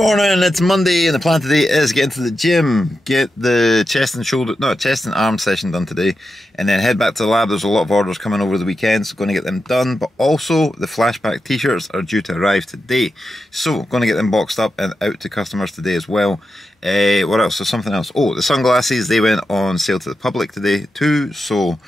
Morning, it's Monday and the plan today is get into the gym, get the chest and shoulder, no, chest and arm session done today, and then head back to the lab. There's a lot of orders coming over the weekend, so going to get them done, but also the flashback t-shirts are due to arrive today. So, going to get them boxed up and out to customers today as well. Uh, what else? So something else. Oh, the sunglasses, they went on sale to the public today too, so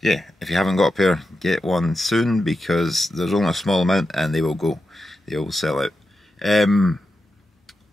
yeah, if you haven't got a pair, get one soon because there's only a small amount and they will go. They will sell out. Um,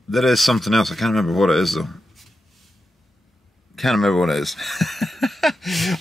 there is something else. I can't remember what it is though. Can't remember what it is.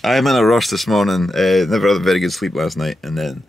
I'm in a rush this morning. Uh, never had a very good sleep last night, and then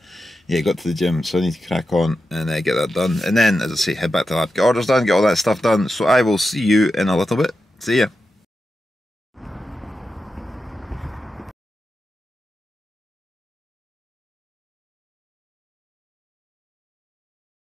yeah, got to the gym, so I need to crack on and uh, get that done. And then, as I say, head back to the lab, get orders done, get all that stuff done. So I will see you in a little bit. See ya.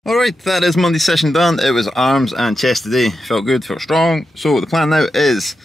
Alright, that is Monday session done. It was arms and chest today. Felt good, felt strong. So the plan now is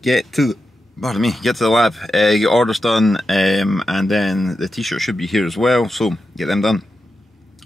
get to, pardon me, get to the lab, uh, get orders done, um, and then the t-shirt should be here as well. So get them done.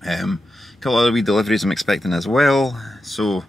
Um, a couple other wee deliveries I'm expecting as well. So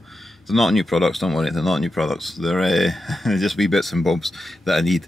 they're not new products, don't worry, they're not new products. They're uh, just wee bits and bobs that I need,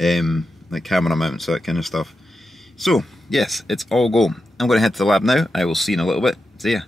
um, like camera mounts, that kind of stuff. So, yes, it's all go. I'm going to head to the lab now. I will see you in a little bit. See ya.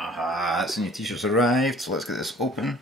Haha, that's the new t-shirts arrived, so let's get this open.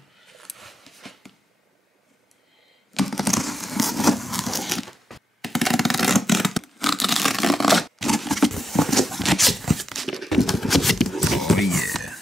Oh yeah,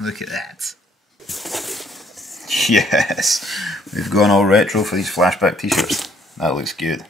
look at that. Yes, we've gone all retro for these flashback t-shirts. That looks good.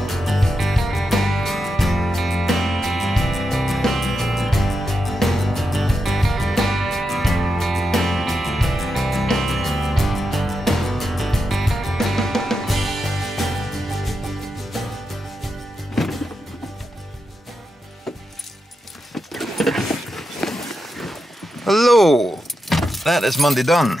That is Monday done.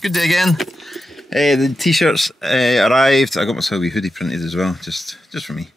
Good day again. Uh, the t-shirts uh, arrived. I got myself a hoodie printed as well, just just for me.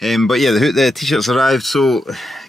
Um, but yeah, the, the t-shirts arrived, so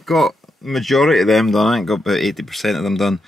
got majority of them done. I think got about eighty percent of them done,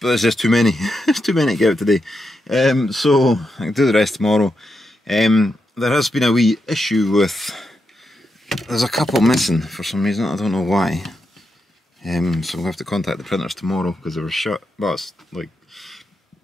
but there's just too many. there's too many to get out today. Um, so I can do the rest tomorrow. Um, there has been a wee issue with. There's a couple missing for some reason. I don't know why. Um, so we'll have to contact the printers tomorrow because they were shut. Well, it's like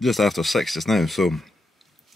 just after six just now, so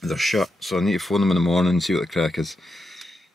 they're shut. So I need to phone them in the morning and see what the crack is.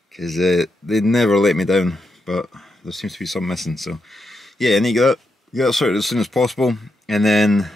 Because uh, they never let me down, but there seems to be some missing. So yeah, I need to get that, get that sorted as soon as possible. And then,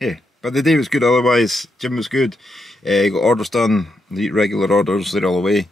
yeah, but the day was good otherwise. Gym was good. Uh, got orders done, the regular orders, they're all away.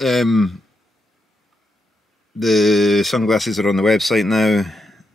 Um, the sunglasses are on the website now.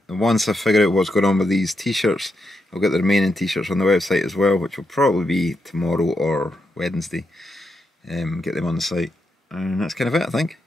And once I figure out what's going on with these t-shirts, I'll get the remaining t-shirts on the website as well, which will probably be tomorrow or Wednesday. Um, get them on the site. And that's kind of it, I think.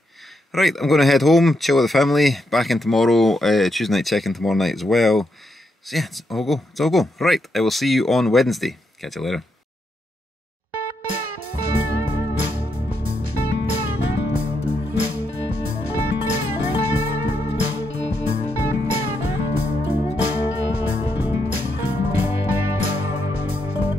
Right, I'm going to head home, chill with the family, back in tomorrow, uh, Tuesday night check-in tomorrow night as well. So yeah, it's all go, it's all go. Right, I will see you on Wednesday. Catch you later.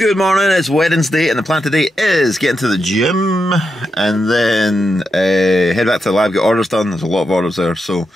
Good morning, it's Wednesday, and the plan today is getting to the gym and then uh, head back to the lab, get orders done. There's a lot of orders there, so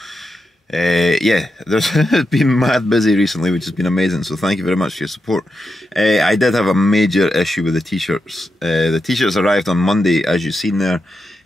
uh, yeah, there's been mad busy recently, which has been amazing. So thank you very much for your support. Uh, I did have a major issue with the t-shirts. Uh, the t-shirts arrived on Monday, as you've seen there.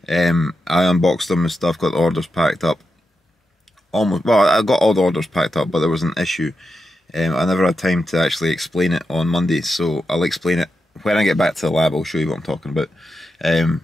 Um, I unboxed them and stuff, got the orders packed up. Almost, well, I got all the orders packed up, but there was an issue. Um, I never had time to actually explain it on Monday, so I'll explain it when I get back to the lab. I'll show you what I'm talking about. Um,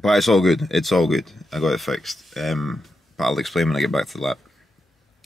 but it's all good. It's all good. I got it fixed. Um, but I'll explain when I get back to the lab.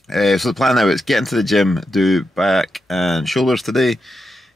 Uh, so the plan now is get into the gym, do back and shoulders today.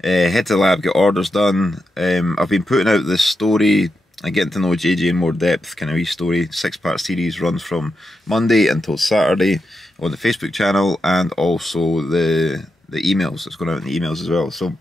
Uh, head to the lab, get orders done. Um, I've been putting out this story and getting to know JJ in more depth, kind of wee story. Six part series runs from Monday until Saturday on the Facebook channel and also the the emails. It's going out in the emails as well. So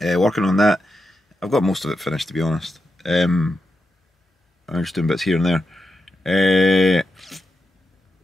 uh, working on that. I've got most of it finished to be honest. Um, I'm just doing bits here and there. Uh,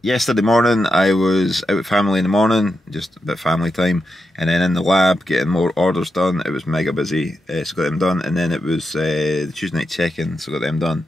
yesterday morning I was out with family in the morning, just a bit family time, and then in the lab getting more orders done. It was mega busy, uh, so got them done, and then it was uh, the Tuesday night check-in, so got them done,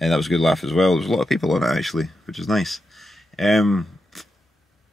and that was a good laugh as well. There was a lot of people on it actually, which was nice. Um,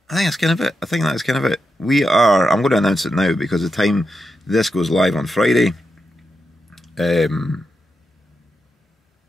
I think that's kind of it. I think that's kind of it. We are. I'm going to announce it now because the time this goes live on Friday. Um,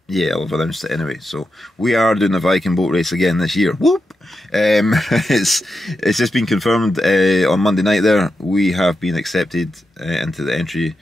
yeah, I'll have announced it anyway. So we are doing the Viking boat race again this year. Whoop! Um, it's it's just been confirmed uh, on Monday night. There, we have been accepted uh, into the entry.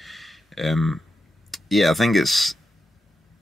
Um, yeah, I think it's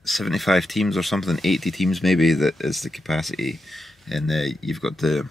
seventy-five teams or something, eighty teams maybe that is the capacity, and uh, you've got to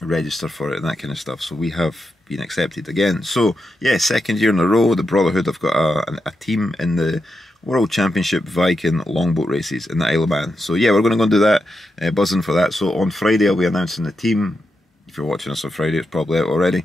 register for it and that kind of stuff. So we have been accepted again. So yeah, second year in a row, the Brotherhood have got a, a team in the World Championship Viking longboat races in the Isle of Man. So yeah, we're going to go and do that, uh, buzzing for that. So on Friday I'll be announcing the team. If you're watching us on Friday, it's probably out already.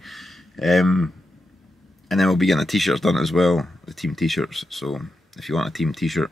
Um, and then we'll be getting the t-shirts done as well, the team t-shirts. So if you want a team t-shirt,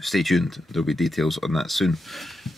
stay tuned. There'll be details on that soon.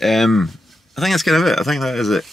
Um, I think that's kind of it. I think that is it.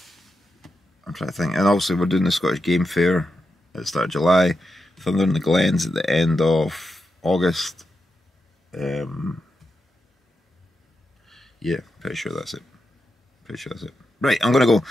I'm trying to think. And obviously, we're doing the Scottish Game Fair at the start of July. Thunder in the Glens at the end of August. Um, yeah, pretty sure that's it. Pretty sure that's it. Right, I'm going to go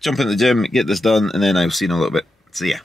jump in the gym, get this done, and then I'll see you in a little bit. See ya.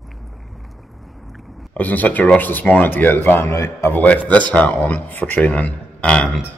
I was in such a rush this morning to get the van, right? I've left this hat on for training and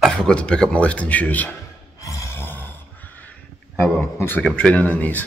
I forgot to pick up my lifting shoes. Well, looks like I'm training in these.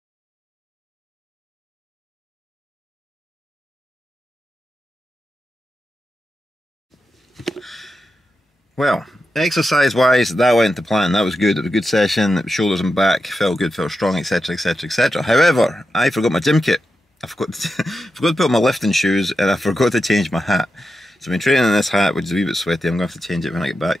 Well, exercise wise, that went to plan. That was good. It was a good session. Shoulders and back felt good, felt strong, etc., etc., etc. However, I forgot my gym kit. I forgot to, forgot to put on my lifting shoes, and I forgot to change my hat. So I've been training in this hat, which is a wee bit sweaty. I'm going to have to change it when I get back.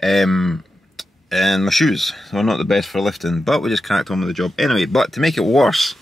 Um, and my shoes are not the best for lifting, but we just cracked on with the job anyway. But to make it worse,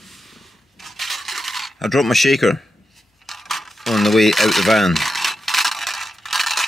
I dropped my shaker on the way out the van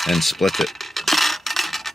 and split it.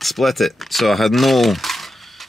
Split it, so I had no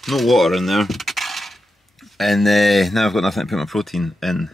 no water in there, and uh, now I've got nothing to put my protein in.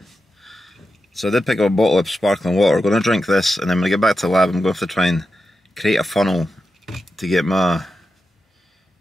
So I did pick up a bottle of sparkling water. I'm going to drink this, and then when I get back to the lab, I'm going to have to try and create a funnel to get my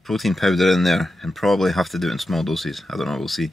protein powder in there, and probably have to do it in small doses. I don't know. We'll see.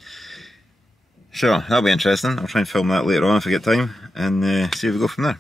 Sure, that'll be interesting. I'll try and film that later on if I get time, and uh, see if we go from there.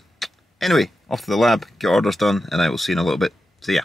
Anyway, off to the lab, get orders done, and I will see you in a little bit. See ya.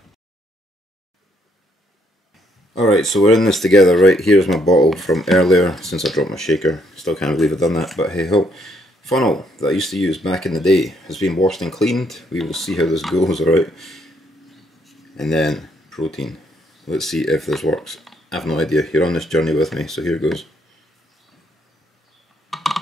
Alright, so we're in this together, right? Here's my bottle from earlier, since I dropped my shaker. Still can't believe I've done that, but hey ho. Funnel that I used to use back in the day has been washed and cleaned. We will see how this goes, alright? And then protein. Let's see if this works. I have no idea. You're on this journey with me, so here goes.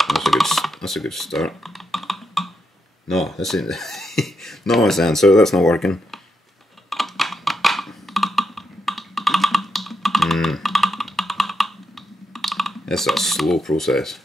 That's a good, that's a good start. No, this ain't. no, it's answer. That's not working. Mm. It's a slow process.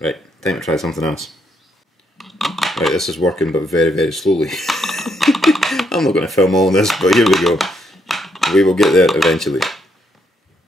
Right, time to try something else. Right, this is working but very, very slowly. I'm not going to film all this, but here we go. We will get there eventually.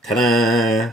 Ta-da!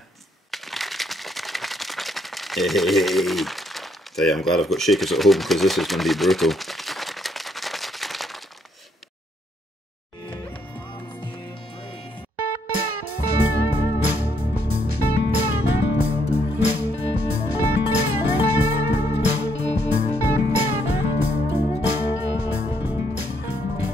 Hey, hey, hey. I'm glad I've got shakers at home because this is going to be brutal.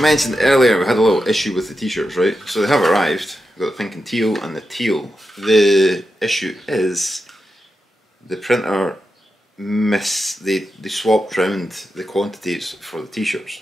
I mentioned earlier we had a little issue with the t-shirts, right? So they have arrived. We've got the pink and teal and the teal. The issue is the printer miss they, they swapped around the quantities for the t-shirts.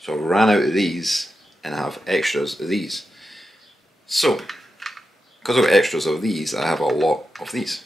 So I ran out of these and I have extras of these. So, because I've got extras of these, I have a lot of these.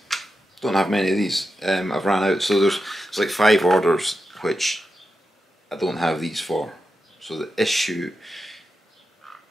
Don't have many of these. Um, I've ran out, so there's, there's like five orders which I don't have these for. So the issue,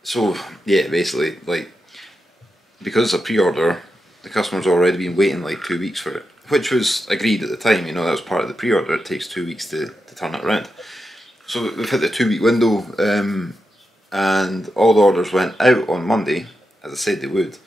so yeah, basically like because it's a pre-order, the customer's already been waiting like two weeks for it, which was agreed at the time. You know that was part of the pre-order. It takes two weeks to, to turn it around. So we've hit the two-week window, um, and all the orders went out on Monday, as I said they would.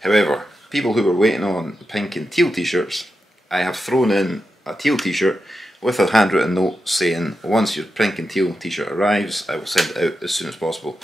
However, people who were waiting on pink and teal t-shirts, I have thrown in a teal t-shirt with a handwritten note saying once your pink and teal t-shirt arrives I will send it out as soon as possible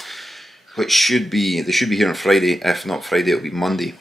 which should be they should be here on Friday. If not Friday it'll be Monday.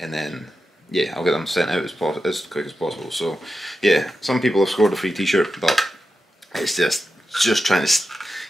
And then yeah I'll get them sent out as, as quick as possible. So yeah some people have scored a free t-shirt but it's just just trying to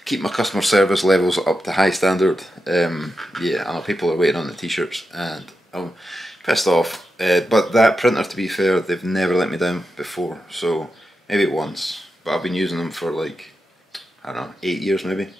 keep my customer service levels up to high standard. Um, yeah I know people are waiting on the t-shirts and I'm pissed off. Uh, but that printer to be fair they've never let me down before. So maybe once, but I've been using them for like, I don't know, eight years maybe.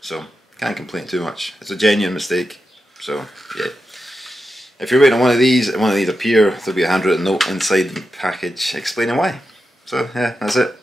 So, can't complain too much. It's a genuine mistake, so yeah. If you're waiting on one of these and one of these appear, there'll be a handwritten note inside the package explaining why. So yeah, that's it.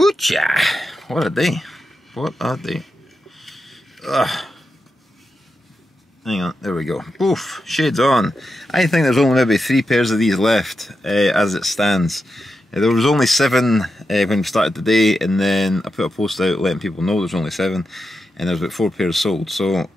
Oocha! What a day. What a day. Ugh. Hang on, there we go. Oof, shades on. I think there's only maybe three pairs of these left uh, as it stands. Uh, there was only seven uh, when we started the day, and then I put a post out letting people know there's only seven, and there's about four pairs sold. So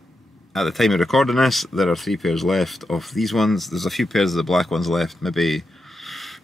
at the time of recording this, there are three pairs left of these ones. There's a few pairs of the black ones left, maybe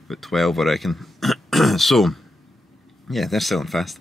about 12 I reckon. so, yeah, they're selling fast.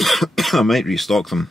I might restock them.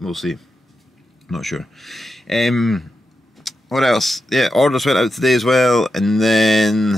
We'll see. Not sure. Um, what else? Yeah, orders went out today as well, and then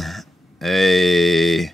uh,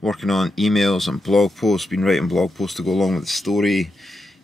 working on emails and blog posts. Been writing blog posts to go along with the story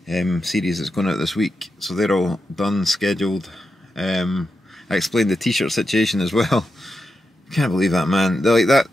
um, series that's going out this week. So they're all done, scheduled. Um, I explained the t-shirt situation as well. Can't believe that, man. They're like that.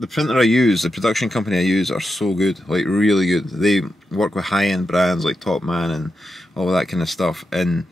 The printer I use, the production company I use, are so good, like really good. They work with high-end brands like Topman and all that kind of stuff, and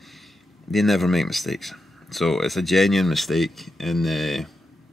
they never make mistakes. So it's a genuine mistake, and uh,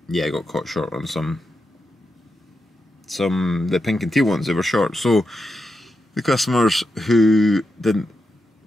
yeah, I got caught short on some some the pink and teal ones. They were short, so the customers who didn't,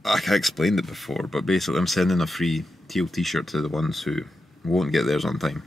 I explained it before, but basically I'm sending a free teal T-shirt to the ones who won't get theirs on time.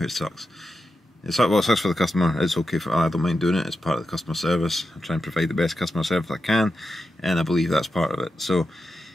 It sucks. It's well, it sucks for the customer. It's okay for I don't mind doing it. It's part of the customer service. I try and provide the best customer service I can, and I believe that's part of it. So,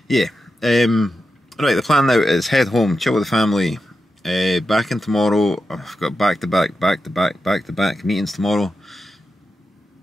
yeah. Um, right. The plan now is head home, chill with the family. Uh, back in tomorrow. I've got back to back, back to back, back to back meetings tomorrow.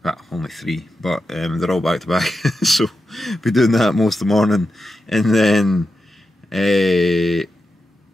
Well, only three, but um, they're all back to back. so, be doing that most of the morning, and then. Uh,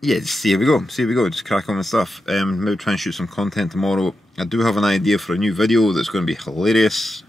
yeah, see how we go. See how we go. Just crack on with stuff. Um, maybe try and shoot some content tomorrow. I do have an idea for a new video that's going to be hilarious.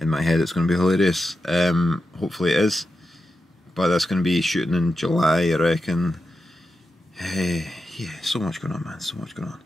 In my head, it's going to be hilarious. Um, hopefully, it is. But that's going to be shooting in July, I reckon. Hey, yeah, so much going on, man. So much going on.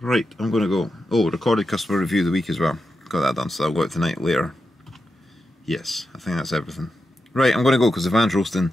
Right, I'm going to go. Oh, recorded customer review of the week as well. Got that done, so I'll go out tonight later. Yes, I think that's everything. Right, I'm going to go because the van's roasting.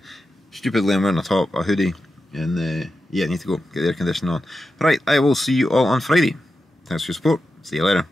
Stupidly, I'm wearing a top, a hoodie and uh, yeah, I need to go get the air conditioning on. Right, I will see you all on Friday. Thanks for your support. See you later.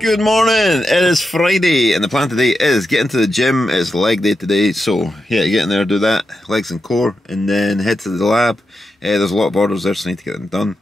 Good morning. It is Friday, and the plan today is getting to the gym. It's leg day today, so yeah, get in there, do that, legs and core, and then head to the lab. Uh, there's a lot of orders there, so I need to get them done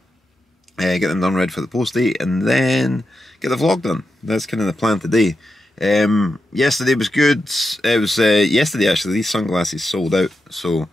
uh, get them done ready for the post date, and then get the vlog done. That's kind of the plan today. Um, yesterday was good. It was uh, yesterday actually. These sunglasses sold out, so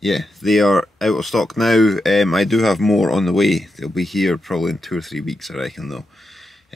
yeah, they are out of stock now. Um, I do have more on the way. They'll be here probably in two or three weeks, I reckon, though.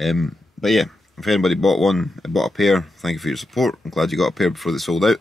Um, but yeah, if anybody bought one, I bought a pair, thank you for your support. I'm glad you got a pair before they sold out.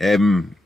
Um,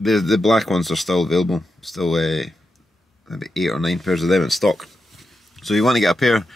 the the black ones are still available, still uh, maybe eight or nine pairs of them in stock. So you want to get a pair,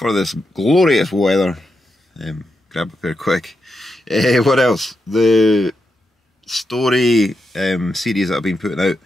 for this glorious weather. Um, grab a pair quick. Uh, what else? The story um, series that I've been putting out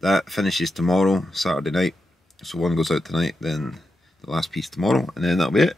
that finishes tomorrow, Saturday night. So one goes out tonight, then the last piece tomorrow, and then that'll be it.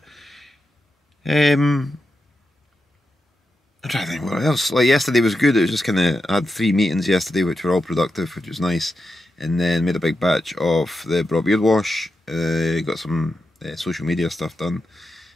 Um, I'm trying to think what else. Like yesterday was good. It was just kind of I had three meetings yesterday, which were all productive, which was nice. And then made a big batch of the Braw Beard wash. Uh, got some uh, social media stuff done.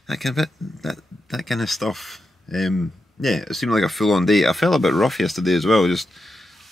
That kind of that that kind of stuff. Um, yeah, it seemed like a full on day. I felt a bit rough yesterday as well. Just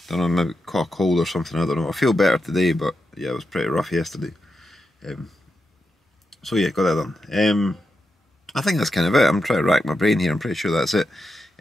don't know, maybe caught a cold or something. I don't know. I feel better today, but yeah, it was pretty rough yesterday. Um, so yeah, got that done. Um, I think that's kind of it. I'm trying to rack my brain here. I'm pretty sure that's it.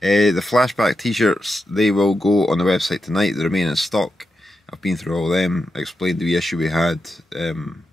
Uh, the flashback t-shirts they will go on the website tonight. They remain in stock. I've been through all of them. Explained the issue we had um,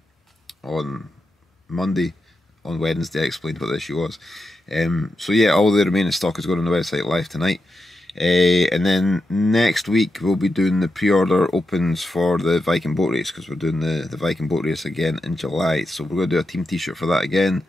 on Monday. On Wednesday, I explained what the issue was. Um, so yeah, all the remaining stock is going on the website live tonight. Uh, and then next week we'll be doing the pre-order opens for the Viking boat race because we're doing the, the Viking boat race again in July. So we're going to do a team t-shirt for that again.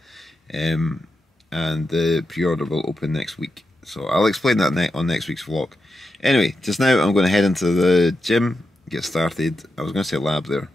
Um, and the pre-order will open next week. So I'll explain that on next week's vlog. Anyway, just now I'm going to head into the gym, get started. I was going to say lab there.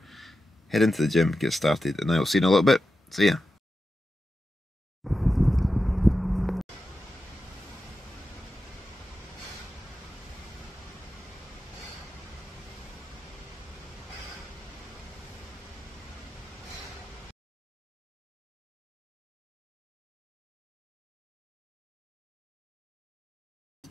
Head into the gym, get started, and I'll see you in a little bit. See ya.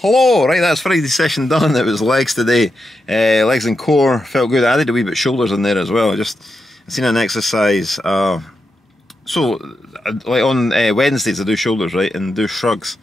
Hello, right, that's Friday session done. It was legs today. Uh, legs and core felt good. I added a wee bit shoulders in there as well. Just seen an exercise. Uh, so, uh, like on uh, Wednesdays, I do shoulders, right, and do shrugs,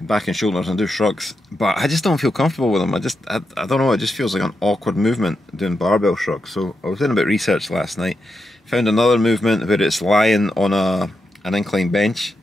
back and shoulders, and do shrugs. But I just don't feel comfortable with them. I just, I, I don't know. It just feels like an awkward movement doing barbell shrugs. So I was doing a bit of research last night. Found another movement where it's lying on a an incline bench,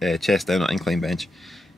uh, chest down on an bench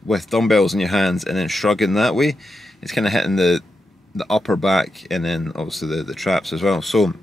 with dumbbells in your hands and then shrugging that way, it's kind of hitting the the upper back and then obviously the, the traps as well. So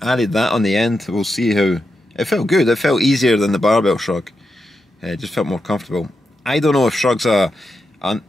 added that on the end. We'll see how it felt good. It felt easier than the barbell shrug. It just felt more comfortable. I don't know if shrugs are. An,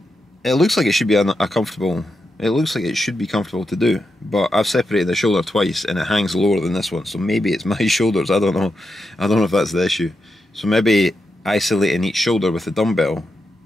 it looks like it should be a, a comfortable. It looks like it should be comfortable to do, but I've separated the shoulder twice and it hangs lower than this one. So maybe it's my shoulders. I don't know. I don't know if that's the issue. So maybe isolating each shoulder with a dumbbell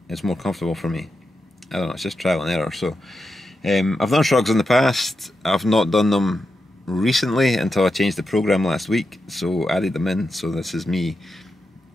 it's more comfortable for me. I don't know, it's just trial and error. So um, I've done shrugs in the past. I've not done them recently until I changed the program last week. So added them in. So this is me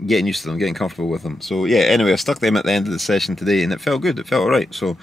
getting used to them, getting comfortable with them. So yeah, anyway, I stuck them at the end of the session today and it felt good. It felt alright. So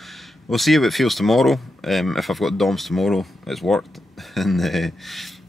we'll see how it feels tomorrow. Um, if I've got DOMs tomorrow, it's worked. and uh,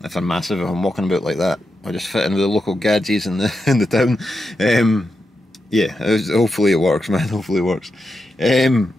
if I'm massive, if I'm walking about like that, I just fit in with the local gadgets in the in the town. Um, yeah, hopefully it works, man. Hopefully it works. Um,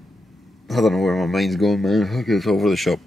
I don't know where my mind's going, man. It's over the shop.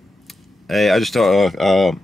Uh, I just started a,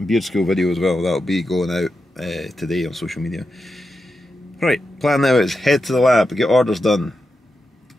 a beard school video as well. That'll be going out uh, today on social media. Right, plan now is head to the lab, get orders done.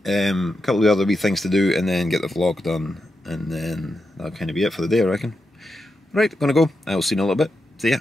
Um, a couple of other wee things to do, and then get the vlog done, and then that'll kind of be it for the day, I reckon. Right, gonna go. I'll see you in a little bit. See ya.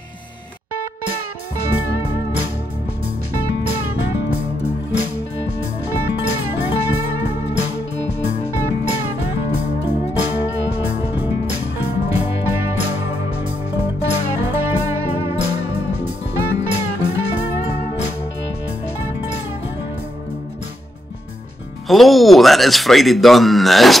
Hello, that is Friday done. It's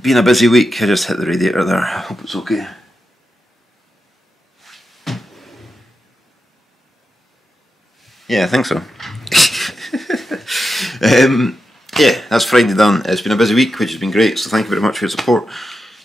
been a busy week. I just hit the radiator there. I hope it's okay. Yeah, I think so. um, yeah, that's Friday done. It's been a busy week, which has been great. So thank you very much for your support.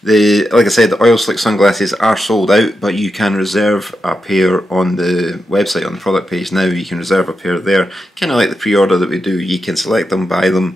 The like I said, the oil slick sunglasses are sold out, but you can reserve a pair on the website on the product page now. You can reserve a pair there, kind of like the pre-order that we do. You can select them, buy them,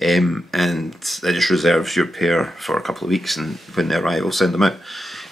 um, and that just reserves your pair for a couple of weeks. And when they arrive, we'll send them out.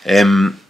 Um,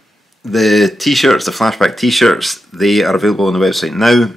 the t-shirts, the flashback t-shirts, they are available on the website now.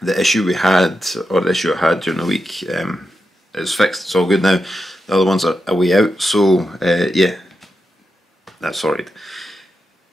The issue we had, or the issue I had during the week, um, is fixed. It's all good now. The other ones are a way out. So uh, yeah, that's sorted.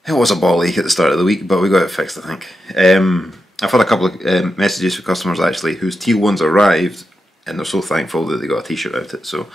it was a ball leak at the start of the week, but we got it fixed, I think. Um, I've had a couple of um, messages from customers actually whose T1s arrived and they're so thankful that they got a t shirt out it. So,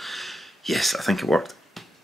yes, I think it worked.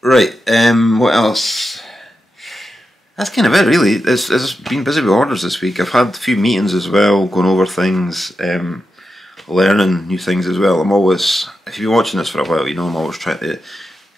Right, um, what else? That's kind of it, really. It's, it's been busy with orders this week. I've had a few meetings as well, going over things, um, learning new things as well. I'm always, if you've been watching this for a while, you know I'm always trying to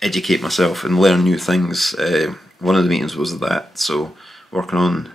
educate myself and learn new things. Uh, one of the meetings was that, so working on,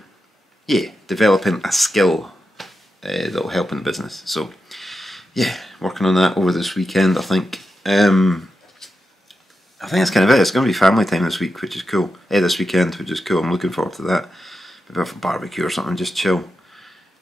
yeah, developing a skill uh, that will help in the business. So, yeah, working on that over this weekend, I think. Um, I think that's kind of it. It's going to be family time this week, which is cool. Eh, this weekend, which is cool. I'm looking forward to that. Maybe have a barbecue or something, just chill.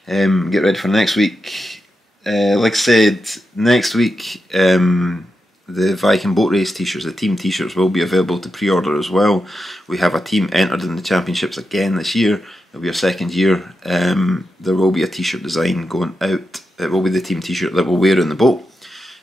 Um, get ready for next week. Uh, like I said, next week, um, the Viking Boat Race t-shirts, the team t-shirts will be available to pre-order as well. We have a team entered in the championships again this year. It'll be our second year. Um, there will be a t-shirt design going out. It will be the team t-shirt that we'll wear in the boat.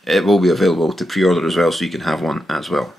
It will be available to pre-order as well, so you can have one as well.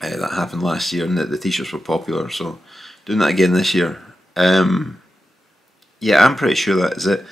Uh, that happened last year, and the, the t-shirts were popular. So doing that again this year. Um, yeah, I'm pretty sure that is it.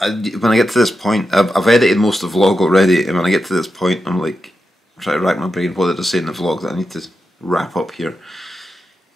I, when I get to this point, I've, I've edited most of the vlog already, and when I get to this point, I'm like trying to rack my brain. What did I say in the vlog that I need to wrap up here?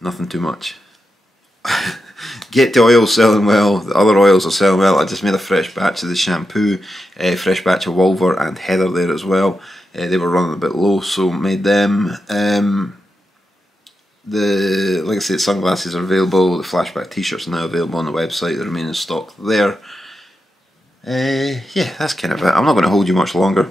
Nothing too much. get the oil selling well. The other oils are selling well. I just made a fresh batch of the shampoo, a fresh batch of Wolver and Heather there as well. Uh, they were running a bit low, so made them. Um, the like I said, sunglasses are available. The flashback T-shirts are now available on the website. They remain in stock there. Uh, yeah, that's kind of it. I'm not going to hold you much longer.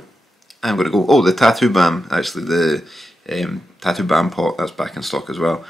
I'm going to go. Oh, the tattoo balm. Actually, the um, tattoo balm pot that's back in stock as well.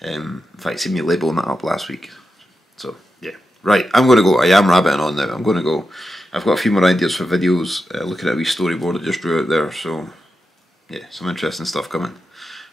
Um, in fact, see me labeling that up last week. So yeah, right. I'm going to go. I am rabbiting on now. I'm going to go. I've got a few more ideas for videos. Uh, looking at a wee storyboard I just drew out there. So yeah, some interesting stuff coming.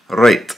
Right.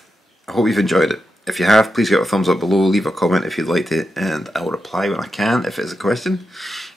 I hope you've enjoyed it. If you have, please get a thumbs up below, leave a comment if you'd like to, and I will reply when I can if it's a question.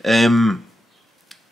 Um,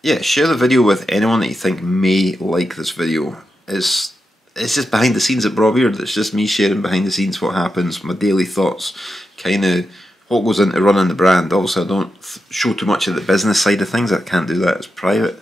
yeah, share the video with anyone that you think may like this video. It's it's just behind the scenes at Braw Beard. It's just me sharing behind the scenes what happens, my daily thoughts, kind of what goes into running the brand. Obviously, I don't show too much of the business side of things. I can't do that. It's private.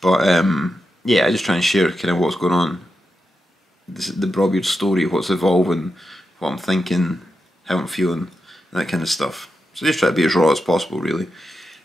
But um, yeah, I just try and share kind of what's going on, this, the Braw Beard story, what's evolving, what I'm thinking, how I'm feeling, that kind of stuff. So just try to be as raw as possible, really.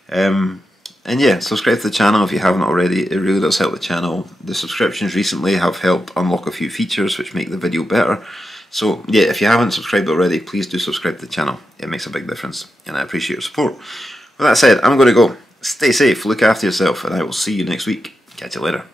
Um, and yeah, subscribe to the channel if you haven't already. It really does help the channel. The subscriptions recently have helped unlock a few features which make the video better. So yeah, if you haven't subscribed already, please do subscribe to the channel. It makes a big difference and I appreciate your support. With that said, I'm going to go. Stay safe, look after yourself, and I will see you next week. Catch you later.